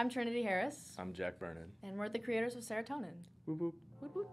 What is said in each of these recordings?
I'm Trinity Harris, I'm Jack Vernon. and we're the creators of Serotonin. Whoop whoop. Woot woot.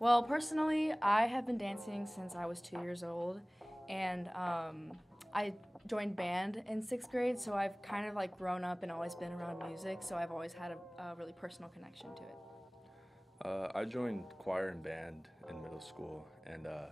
Well, personally, I have been dancing since I was two years old, and um, I joined band in sixth grade, so I've kind of like grown up and always been around music, so I've always had a, a really personal connection to it. Uh, I joined choir and band in middle school and uh,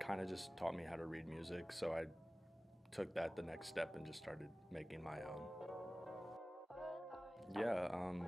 kind of just taught me how to read music. So I took that the next step and just started making my own. Yeah, um,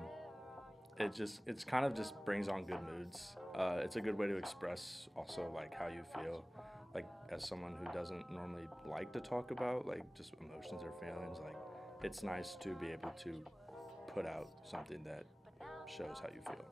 it just it's kind of just brings on good moods. Uh, it's a good way to express also like how you feel. Like as someone who doesn't normally like to talk about like just emotions or feelings, like it's nice to be able to put out something that shows how you feel.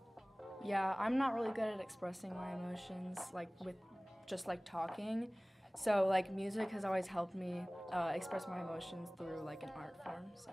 Yeah, I'm not really good at expressing my emotions like with just like talking. So like music has always helped me uh, express my emotions through like an art form. So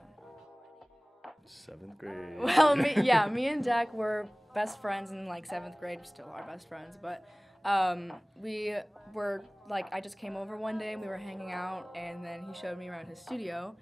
Seventh grade. well, me, yeah, me and Jack were best friends in like seventh grade. We still are best friends, but um, we were like I just came over one day and we were hanging out, and then he showed me around his studio,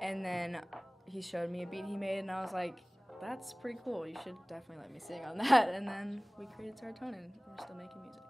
and then he showed me a beat he made, and I was like. That's pretty cool. You should definitely let me sing on that. And then we created Serotonin. We're still making music.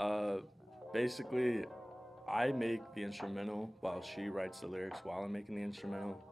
Uh, basically, I make the instrumental while she writes the lyrics while I'm making the instrumental,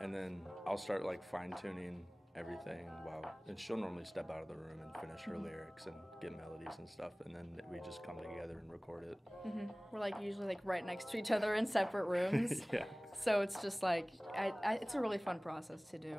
and then I'll start like fine tuning everything while, and she'll normally step out of the room and finish her lyrics and get melodies and stuff, and then we just come together and record it. hmm We're like usually like right next to each other in separate rooms. yeah. So it's just like I, I, it's a really fun process to do.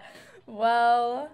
well,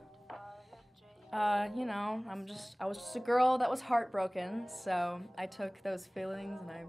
uh, you know, I'm just I was just a girl that was heartbroken, so I took those feelings and I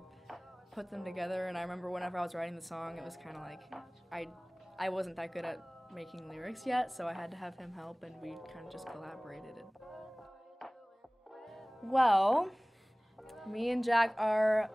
put them together. And I remember whenever I was writing the song, it was kind of like I I wasn't that good at making lyrics yet, so I had to have him help, and we kind of just collaborated. Well, me and Jack are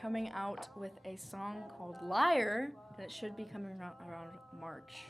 coming out with a song called Liar, and it should be coming around, around March.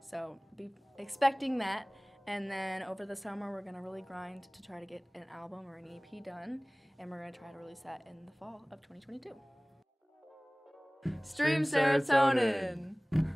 So be expecting that. And then over the summer, we're gonna really grind to try to get an album or an EP done, and we're gonna try to release that in the fall of 2022. Stream Stream serotonin. serotonin.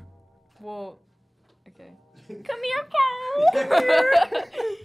Well, okay. Come here,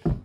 cow.